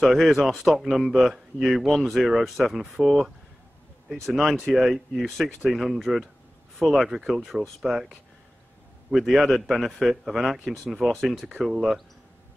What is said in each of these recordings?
So here's our stock number U1074. It's a 98 U1600 full agricultural spec with the added benefit of an Atkinson Vos intercooler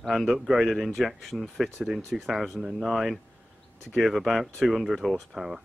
and upgraded injection fitted in 2009 to give about 200 horsepower.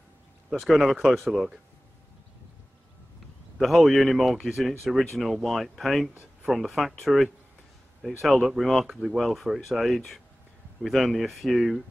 Let's go and have a closer look. The whole Unimog is in its original white paint from the factory. It's held up remarkably well for its age with only a few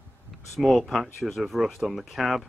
small patches of rust on the cab.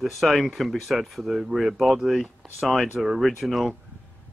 The same can be said for the rear body. Sides are original,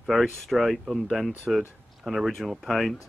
very straight, undented and original paint.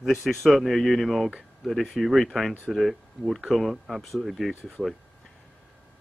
This is certainly a Unimog that if you repainted it would come up absolutely beautifully.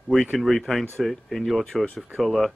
We can repaint it in your choice of colour,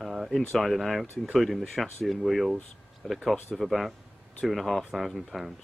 uh, inside and out, including the chassis and wheels, at a cost of about two and a half thousand pounds.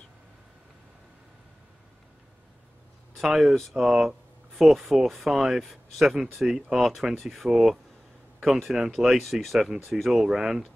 Tyres are 445 70 R24 Continental AC70s all round.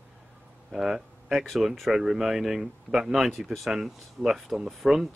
Uh, excellent tread remaining, about 90% left on the front.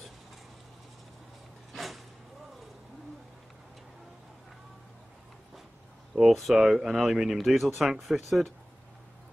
Also an aluminium diesel tank fitted,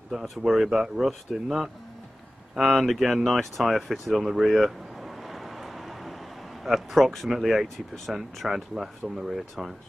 don't have to worry about rust in that. And again nice tyre fitted on the rear, approximately 80% tread left on the rear tyres.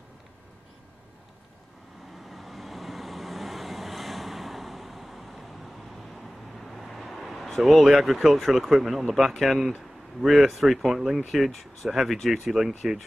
So all the agricultural equipment on the back end, rear three point linkage, a heavy duty linkage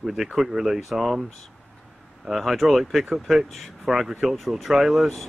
with the quick release arms, uh, hydraulic pickup hitch for agricultural trailers,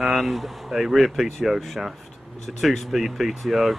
and a rear PTO shaft. It's a two speed PTO,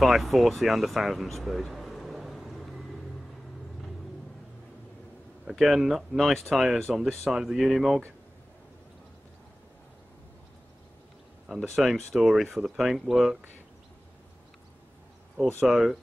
540 and 1000 speed. Again, nice tyres on this side of the Unimog. and the same story for the paintwork also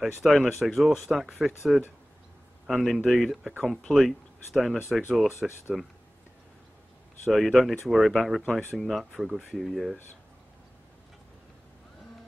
a stainless exhaust stack fitted and indeed a complete stainless exhaust system so you don't need to worry about replacing that for a good few years.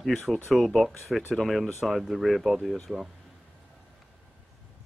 Useful toolbox fitted on the underside of the rear body as well.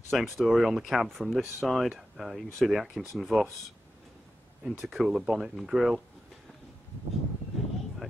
Same story on the cab from this side. Uh, you can see the Atkinson Vos intercooler bonnet and grille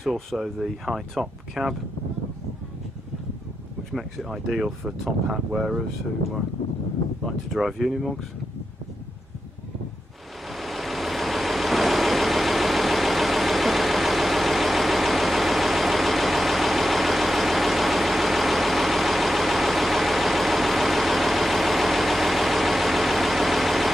it's also the high top cab, which makes it ideal for top hat wearers who uh, like to drive Unimogs.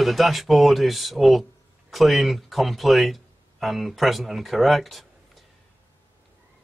So the dashboard is all clean, complete and present and correct.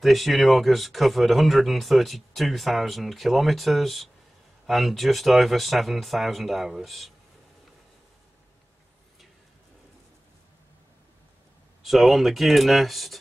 This Unimog has covered 132,000 kilometres and just over 7,000 hours. So on the gear nest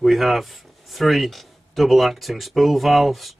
we have three double acting spool valves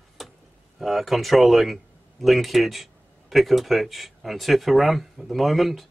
uh, controlling linkage pickup hitch and tipper ram at the moment.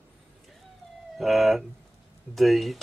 Uh, the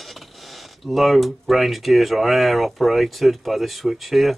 low range gears are air operated by this switch here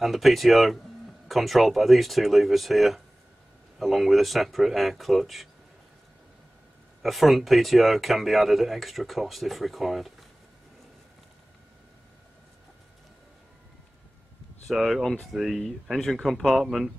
and the PTO controlled by these two levers here along with a separate air clutch. A front PTO can be added at extra cost if required. So onto the engine compartment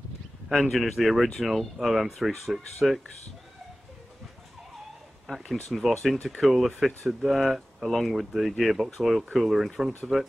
Engine is the original OM366. Atkinson Vos intercooler fitted there along with the gearbox oil cooler in front of it.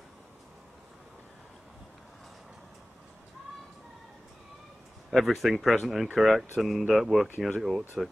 Everything present and correct and uh, working as it ought to.